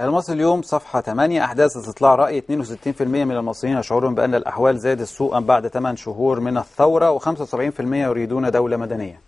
المصري اليوم صفحة 8 أحداث استطلاع رأي 62% من المصريين يشعرون بأن الأحوال زادت سوءا بعد 8 شهور من الثورة و75% يريدون دولة مدنية.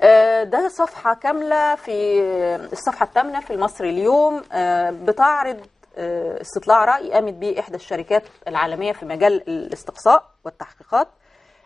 آه، ده صفحة كاملة في الصفحة الثامنة في المصري اليوم. آه، بتعرض آه، استطلاع رأي قامت به إحدى الشركات العالمية في مجال الاستقصاء والتحقيقات.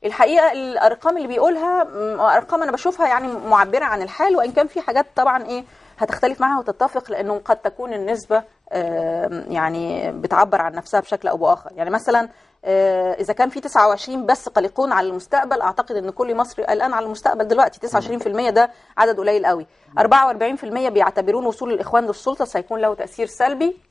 الحقيقة الأرقام اللي بيقولها م، أرقام أنا بشوفها يعني معبرة عن الحال وإن كان في حاجات طبعا إيه هتختلف معها وتتفق لأنه قد تكون النسبة آه، يعني بتعبر عن نفسها بشكل أو بآخر. يعني مثلا آه، إذا كان في 29 بس قلقون على المستقبل أعتقد أن كل مصري قلقان على المستقبل دلوقتي 29% ده عدد قليل قوي. 44% بيعتبرون وصول الإخوان للسلطة سيكون له تأثير سلبي.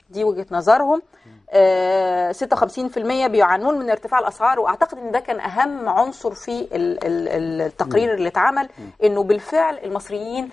دي وجهة نظرهم. آه، 56% بيعانون من ارتفاع الأسعار وأعتقد أن ده كان أهم عنصر في ال- ال- التقرير اللي اتعمل أنه بالفعل المصريين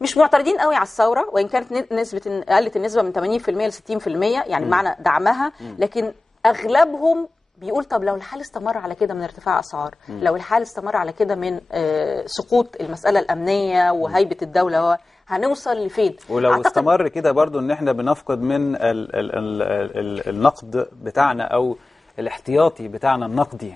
مش معترضين قوي على الثورة وإن كانت نسبة قلت النسبة من 80% ل 60% يعني معنى دعمها لكن أغلبهم بيقول طب لو الحال استمر على كده من ارتفاع أسعار لو الحال استمر على كده من آه، سقوط المسألة الأمنية وهيبة الدولة هنوصل لفين؟ ولو أعتقد- استمر كده برضو إن إحنا بنفقد من ال ال ال ال النقد بتاعنا أو الاحتياطي بتاعنا النقدي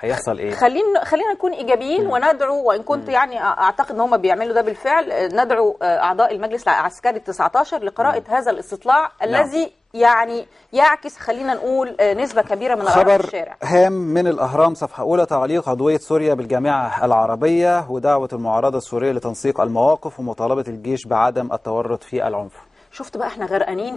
هيحصل إيه؟ خلينا خلينا نكون إيجابيين وندعو وإن كنت يعني أعتقد إن هم بيعملوا ده بالفعل ندعو آه، أعضاء المجلس العسكري ال 19 لقراءة هذا الاستطلاع الذي يعني يعكس خلينا نقول آه، نسبة كبيرة من خبر الشارع. هام من الأهرام صفحة أولى تعليق عضوية سوريا بالجامعة العربية ودعوة المعارضة السورية لتنسيق المواقف ومطالبة الجيش بعدم التورط في العنف. شفت بقى إحنا غرقانين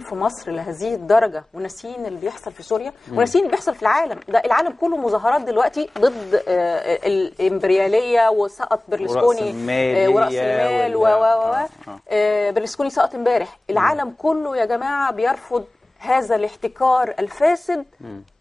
في مصر لهذه الدرجة وناسيين اللي بيحصل في سوريا وناسيين اللي بيحصل في العالم. ده العالم كله مظاهرات دلوقتي ضد آه، الإمبريالية وسقط برلسكوني آه، ورأس المال و و و آه، آه. آه، برلسكوني سقط امبارح. العالم كله يا جماعة بيرفض هذا الاحتكار الفاسد.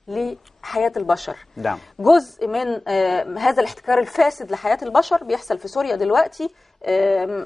لحياة البشر. نعم. جزء من آه، هذا الاحتكار الفاسد لحياة البشر بيحصل في سوريا دلوقتي.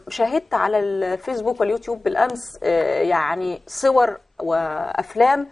شاهدت على الفيسبوك واليوتيوب بالأمس آه، يعني صور وأفلام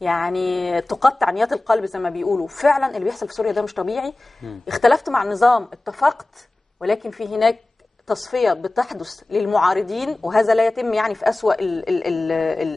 يعني تقطع نيات القلب زي ما بيقولوا. فعلا اللي بيحصل في سوريا ده مش طبيعي. اختلفت مع النظام اتفقت ولكن في هناك تصفية بتحدث للمعارضين وهذا لا يتم يعني في أسوأ ال ال ال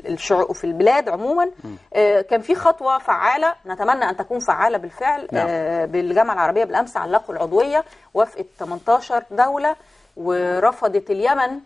ال الشعوب في البلاد عموما. آه، كان في خطوة فعالة نتمنى أن تكون فعالة بالفعل نعم. آه، بالجامعة العربية بالأمس علقوا العضوية وافقت 18 دولة ورفضت اليمن.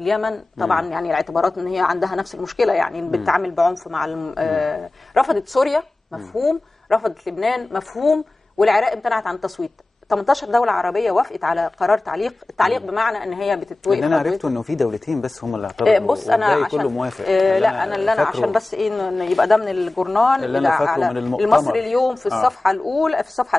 اليمن طبعا يعني الاعتبارات إن هي عندها نفس المشكلة يعني بتتعامل بعنف مع الم... آه رفضت سوريا مفهوم. رفضت لبنان مفهوم. والعراق امتنعت عن التصويت. 18 دولة عربية وافقت على قرار تعليق التعليق بمعنى إن هي بتتوقف اللي أنا. عرفته إنه في دولتين بس هم اللي آه، اعترضوا بص أنا عشان كله موافق آه لا أنا اللي أنا عشان بس إيه إن يبقى ده من الجورنال اللي إلى فاكره من المؤتمر. المصري اليوم في آه. الصفحة الأولى في الصفحة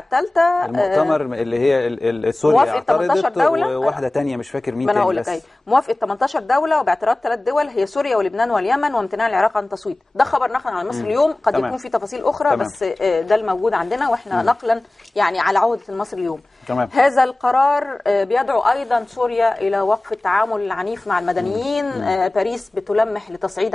الثالثة المؤتمر اللي هي سوريا موافقة 18 اعترضت دولة. وواحدة تانية مش فاكر مين أنا تاني بس موافقة 18 دولة وباعتراض ثلاث دول هي سوريا ولبنان واليمن وامتناع العراق عن التصويت ده خبر نقلا على مصر اليوم قد. يكون في تفاصيل أخرى. بس آه، ده الموجود عندنا وإحنا نقلا يعني على عهدة المصري اليوم تمام. هذا القرار آه، بيدعو أيضا سوريا إلى وقف التعامل العنيف مع المدنيين آه، باريس بتلمح لتصعيد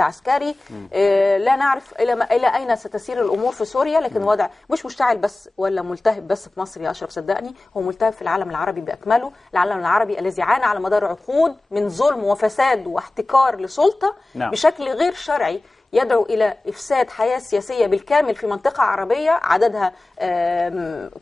عسكري. آه، لا نعرف إلى ما- إلى أين ستسير الأمور في سوريا لكن وضع مش مشتعل بس ولا ملتهب بس في مصر يا أشرف صدقني. هو ملتهب في العالم العربي بأكمله. العالم العربي الذي عانى على مدار عقود من ظلم وفساد واحتكار لسلطة نعم. بشكل غير شرعي. يدعو إلى إفساد حياة سياسية بالكامل في منطقة عربية عددها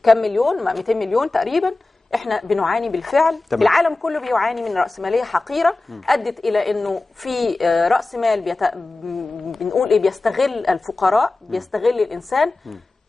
كم مليون؟ 200 مليون تقريبا. إحنا بنعاني بالفعل. تمام. العالم كله بيعاني من راسماليه حقيرة. أدت إلى إنه في آه، رأس مال بيت... م- بنقول إيه بيستغل الفقراء بيستغل الإنسان.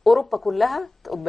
أوروبا كلها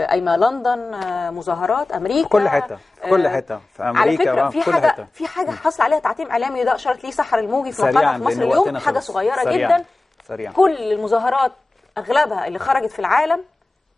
قايمه لندن آه، مظاهرات أمريكا كل حتة في كل آه، حتة في على أمريكا فكرة بقى، في كل حاجة حتة. في حاجة حصل عليها تعتيم إعلامي وده اشارت ليه سحر الموجي في مقالها في مصر اليوم حاجة. صغيرة سريعاً. جدا. سريعاً. كل المظاهرات أغلبها اللي خرجت في العالم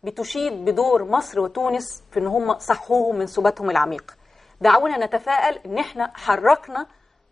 بتشيد بدور مصر وتونس في إن هم صحوهم من سباتهم العميق دعونا نتفائل إن إحنا حركنا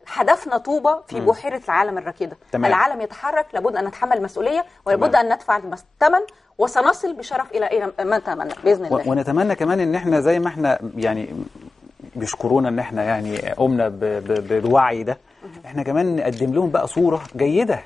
حدفنا طوبة في بحيرة العالم الراكده. العالم يتحرك لابد أن نتحمل المسؤولية ولابد. أن ندفع الثمن وسنصل بشرف إلى ما نتمنى بإذن الله ونتمنى كمان إن إحنا زي ما إحنا يعني بيشكرونا إن إحنا يعني قمنا بالوعي ده إحنا كمان نقدم لهم بقى صورة جيدة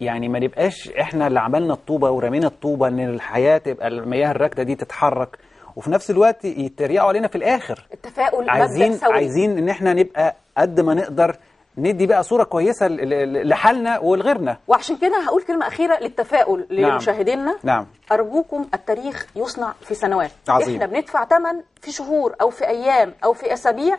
يعني ما نبقاش إحنا اللي عملنا الطوبة ورمينا الطوبة إن الحياة تبقى المياه الراكدة دي تتحرك وفي نفس الوقت يتريقوا علينا في الآخر التفاؤل عايزين سوي عايزين إن إحنا نبقى قد ما نقدر ندي بقى صورة كويسة لحالنا ولغيرنا وعشان كده هقول كلمة أخيرة للتفاؤل نعم. لمشاهدينا نعم. أرجوكم التاريخ يصنع في سنوات. عظيم. إحنا بندفع ثمن في شهور أو في أيام أو في أسابيع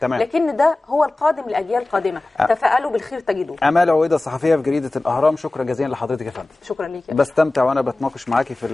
تمام. لكن ده هو القادم لاجيال قادمه أ- تفائلوا بالخير تجدوه. أمال عويدة الصحفية في جريدة الأهرام شكرا جزيلا لحضرتك يا فندم. شكرا ليك يا بستمتع وأنا بتناقش معاكي في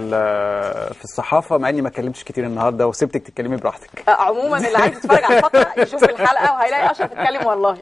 في الصحافة مع إني ما اتكلمتش كتير النهارده وسبتك تتكلمي براحتك. آه، عموما اللي عايز يتفرج على الفقره يشوف الحلقة وهيلاقي أشرف اتكلم والله.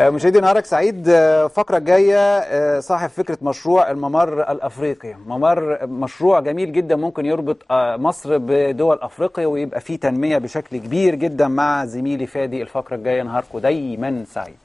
مشاهدي نهارك سعيد. آه، الفقرة الجاية آه، صاحب فكرة مشروع الممر الأفريقي. ممر مشروع جميل جدا ممكن يربط آه، مصر بدول أفريقيا ويبقى فيه تنمية بشكل كبير جدا مع زميلي فادي الفقرة الجاية نهاركم. دايما سعيد.